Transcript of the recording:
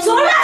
走了